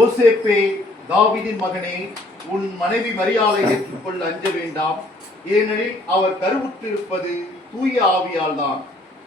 யோசேப்பே தாவிதின் மகனே உன் மனைவி மரியாதை ஏற்றுக்கொள்ள அஞ்ச வேண்டாம். ஏனெனில் அவர் கருவுற்றிருப்பது தூய ஆவியால் தான்.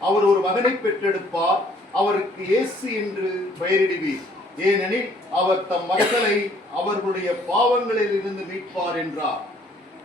அவர் ஒரு மகனை பெற்றெடுப்பார் அவருக்கு இயேசு என்று பெயரிடுவீர். ஏனெனில் அவர் தம் மக்களை அவர்களுடைய பாவங்களில் இருந்து மீட்பார் என்றார்.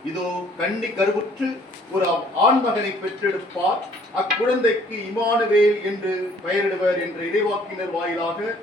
இதோ கண்ணி கருவுற்று ஒரு ஆண் மகனை பெற்றெடுப்பார். அக்குழந்தைக்கு இமானுவேல் என்று பெயரிடுவர் என்ற இறைவாக்கினர் வாயிலாக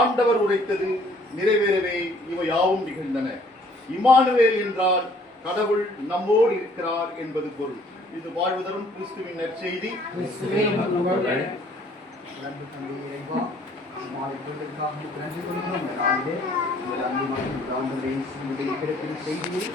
ஆண்டவர் உரைத்தது நிறைவேறவே இவை யாவும் நிகழ்ந்தன. இமானுவேல் என்றால் கடவுள் நம்மோடு இருக்கிறார் என்பது பொருள். இது வாழ்வுதரும் கிறிஸ்துவின் நற்செய்தி. செய்தியை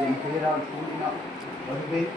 என் பெயரால் கூறினால் வருவேன்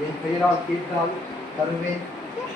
என் பெயரால் கேட்டால் தருவேன்.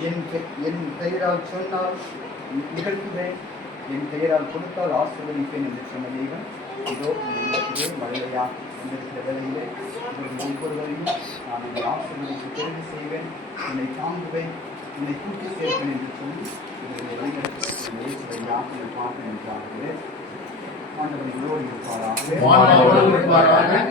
என் பெ- என் பெயரால் சொன்னால் நிகழ்த்துவேன். என் பெயரால் கொடுத்தால் ஆசீர்வதிப்பேன் என்று சொன்ன தெய்வம். இதோ இதே மழையா வந்திருக்கிற இவர்கள் ஒவ்வொருவரையும் நான் என்னை ஆசீர்வதித்து தெரிவு செய்வேன். என்னை தாங்குவேன். என்னை கூட்டி சேர்ப்பேன் என்று சொல்லி இவர்களை வழிநடத்த யாத்திரை பார்ப்பேன் என்றார்களே ஆண்டவர் இவரோடு இருப்பாராக.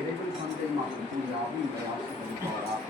இறைவன் தந்தை மாற்றும் இவரை ஆசீர்வதிப்பாராக.